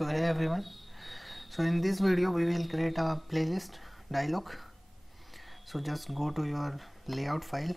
so hey everyone. So in this video we will create a playlist dialog. So just go to your layout file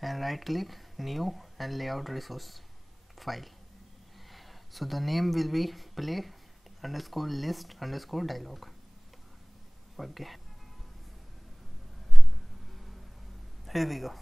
and right click new and layout resource file. So the name will be play underscore list underscore dialog. Okay. Here we go.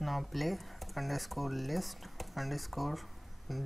Now play underscore list underscore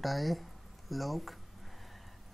dialog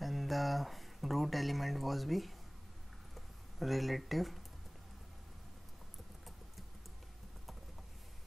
and the root element was be relative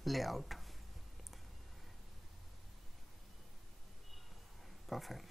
layout. Perfect.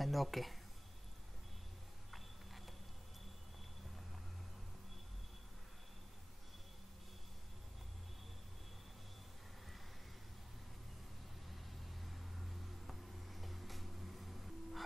And okay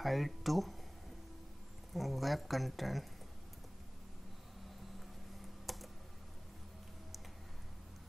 hide to wrap content.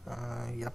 Uh, yep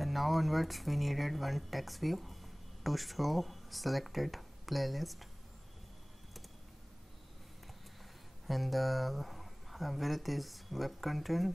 and now onwards we needed one text view to show selected playlist. And the uh, width is wrap content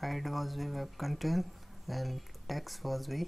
height was the wrap content and text was the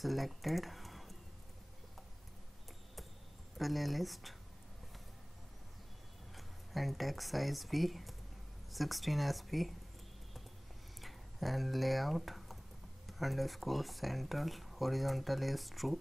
selected. Playlist. And text size be 16 sp and layout underscore central horizontal is true.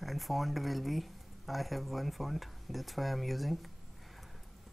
And font will be I have one font that's why I'm using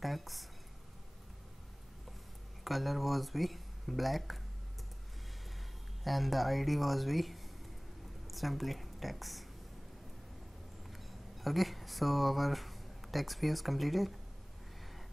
text. Color was be black and the id was we simply text okay so our text view is completed.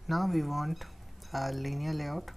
Now we want a linear layout.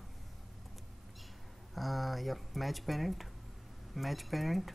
Uh, yeah match parent. Match parent.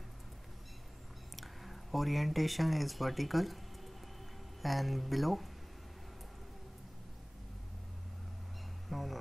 Orientation is vertical and below. No no,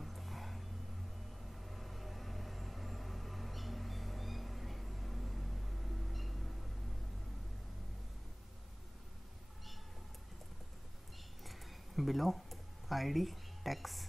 below. Id text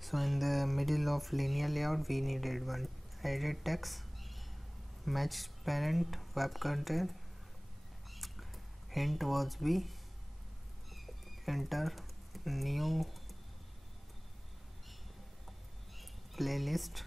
so in the middle of linear layout we needed one. Edit text match parent wrap content hint was b. Enter new playlist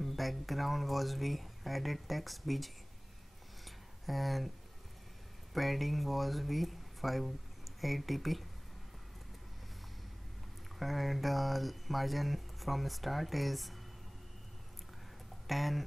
background was we added text bg and padding was we 580p and uh, margin from start is 10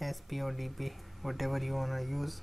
sp or dp whatever you wanna use.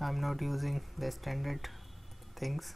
I'm not using the standard things.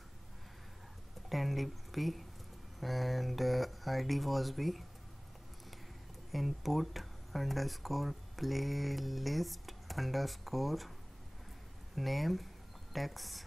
10 dp and uh, id was b input underscore playlist underscore name text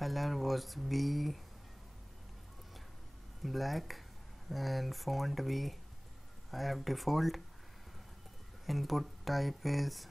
color was b black and font b. I have default. Input type is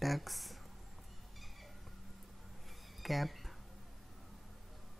text cap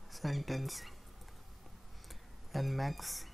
sentence and max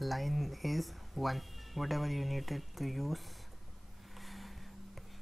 line is 1 whatever you needed to use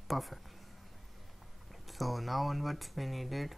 perfect. So now onwards we needed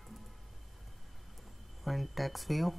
one text view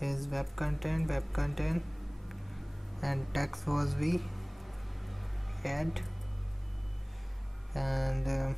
is wrap content wrap content and text was we add and uh,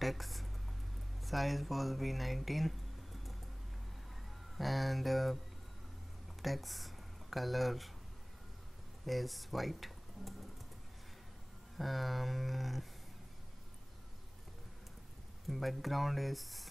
text size was be 19 and uh, text color is white. Um, background is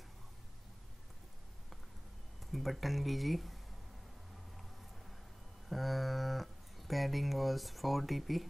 button bg uh, padding was 4 dp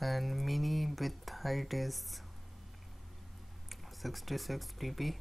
and mini width height is 66 dp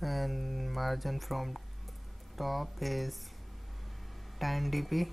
and margin from top is 10 dp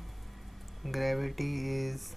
gravity is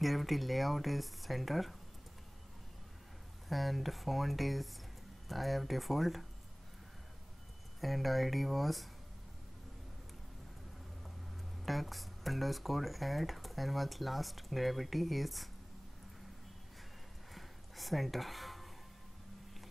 gravity layout is center. And font is I have default. And ID was text underscore add. And what last gravity is center.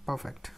Perfect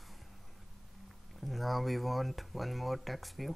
now we want one more text view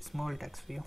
small text view.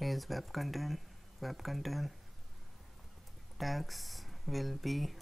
Is wrap content wrap content tags will be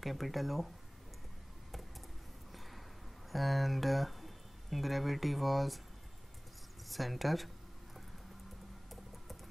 capital O. And uh, gravity was center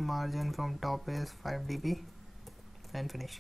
margin from top is 5 dp and finish.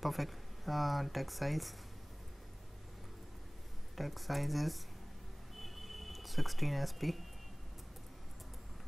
Perfect. Uh, text size. Text size is 16 sp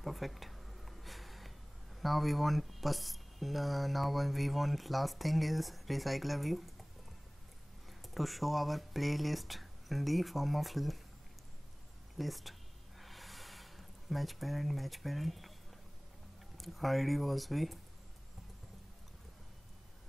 perfect. Now we want uh, now we want last thing is recycler view. To show our playlist in the form of list. Match parent match parent id was we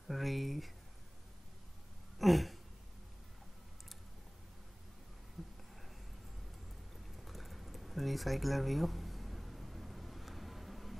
re. Recycler view.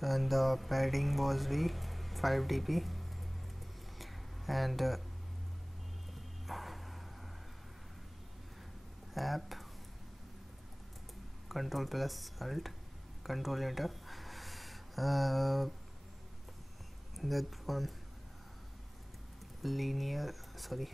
And the padding was v 5 dp and uh, app. Control plus alt. Control enter uh, that one. Linear sorry.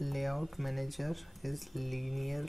Layout manager is linear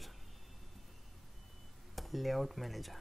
layout manager.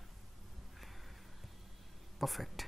Perfect.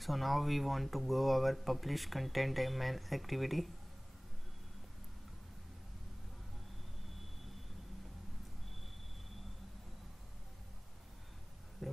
So now we want to go our publish content main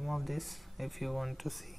remove this if you want to see.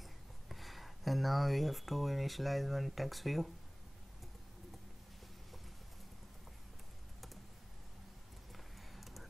And now we have to initialize one text view.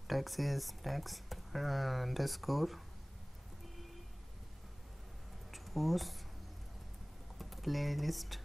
Text is text uh, underscore. Choose playlist.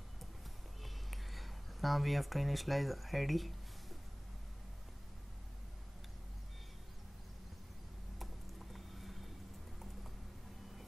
Now we have to initialize id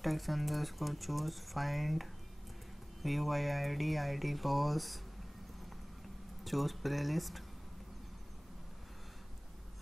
text underscore choose find view id id was choose playlist.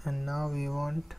And now we want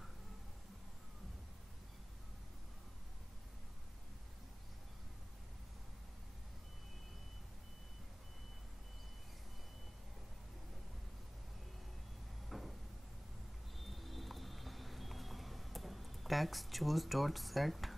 text choose dot set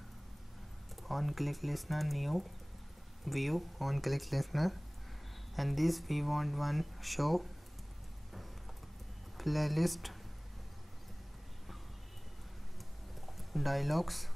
on click listener new view on click listener and this we want one show playlist dialogues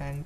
and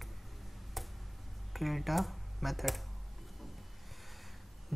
create a method.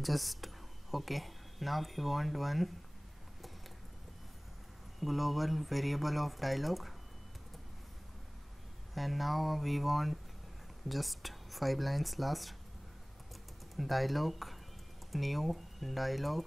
Just okay. Now we want one global variable of dialog and now we want just five lines last. Dialog new dialog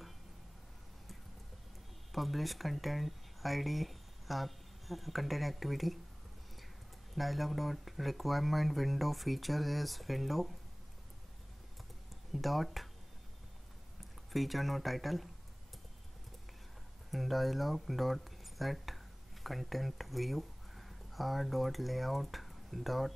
publish content id uh, content activity. Dialog dot requirement window feature is window. Dot feature no title. Dialog dot set content view r dot layout dot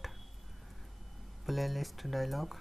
playlist dialog.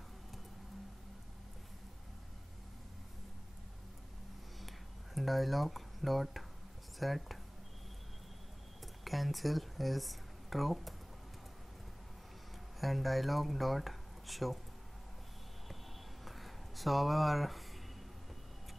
Dialog dot set. Cancel is true. And dialog dot show. So our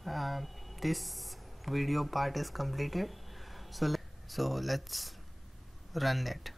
uh, this video part is completed. So let, so let's run that.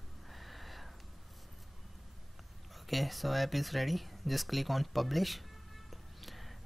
Okay so app is ready. Just click on publish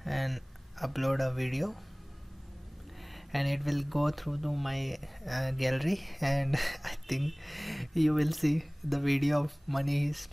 and upload a video. And it will go through to my uh, gallery and I think you will see the video of money heist.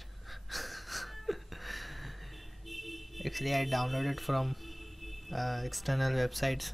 Actually I downloaded from uh, external websites.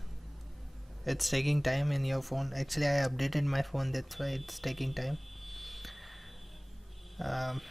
It's taking time in your phone. Actually I updated my phone. That's why it's taking time um,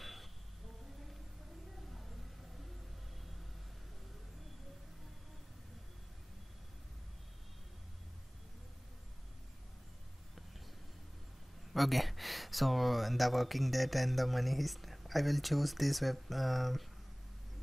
okay so the working that and the money is I will choose this web uh,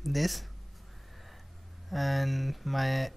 this and my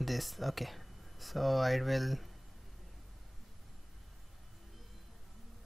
this okay. So I will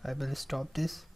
I will stop this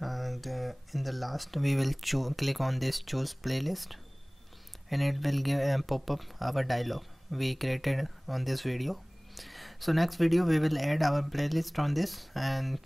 and uh, in the last we will click on this choose playlist. And it will give a pop-up our dialog we created on this video. So next video we will add our playlist on this and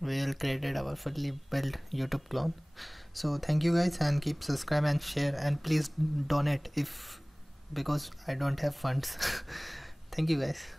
we will create our fully built youtube clone. So thank you guys and keep subscribe and share and please donate if because i don't have funds. Thank you guys